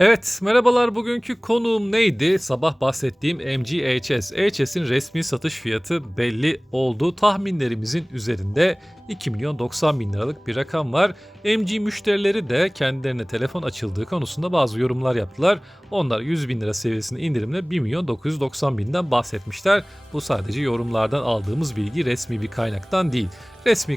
Evet, merhabalar. Bugünkü konuğum neydi? Sabah bahsettiğim MG HS. HS'in resmi satış fiyatı belli oldu. Tahminlerimizin üzerinde 2 milyon 90 bin liralık bir rakam var. MG müşterileri de kendilerine telefon açıldığı konusunda bazı yorumlar yaptılar. Onlar 100 bin lira seviyesinde indirimle 1 milyon 990 binden bahsetmişler. Bu sadece yorumlardan aldığımız bilgi resmi bir kaynaktan değil. Resmi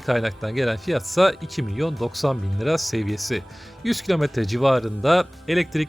kaynaktan gelen fiyatsa 2 milyon 90 bin lira seviyesi. 100 kilometre civarında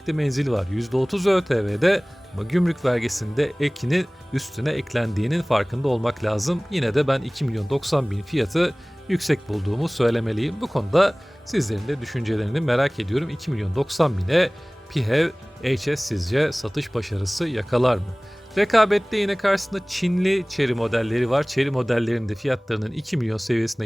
elektrikli menzil var %30 ÖTV'de ama gümrük vergisinde ekinin üstüne eklendiğinin farkında olmak lazım. Yine de ben 2 milyon 90 bin fiyatı yüksek bulduğumu söylemeliyim. Bu konuda sizlerin de düşüncelerini merak ediyorum. 2 milyon 90 bine PHEV HS sizce satış başarısı yakalar mı? Rekabette yine karşısında Çinli Chery modelleri var. Chery modellerinin de fiyatlarının 2 milyon seviyesine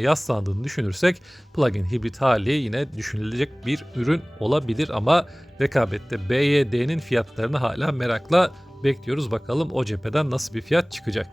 yaslandığını düşünürsek plug-in hibrit hali yine düşünülecek bir ürün olabilir ama rekabette BYD'nin fiyatlarını hala merakla bekliyoruz. Bakalım o cepheden nasıl bir fiyat çıkacak.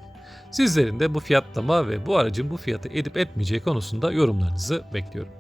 Sizlerin de bu fiyatlama ve bu aracın bu fiyatı edip etmeyeceği konusunda yorumlarınızı bekliyorum.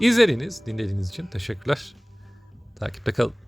İzlediğiniz, dinlediğiniz için teşekkürler. Takipte kalın.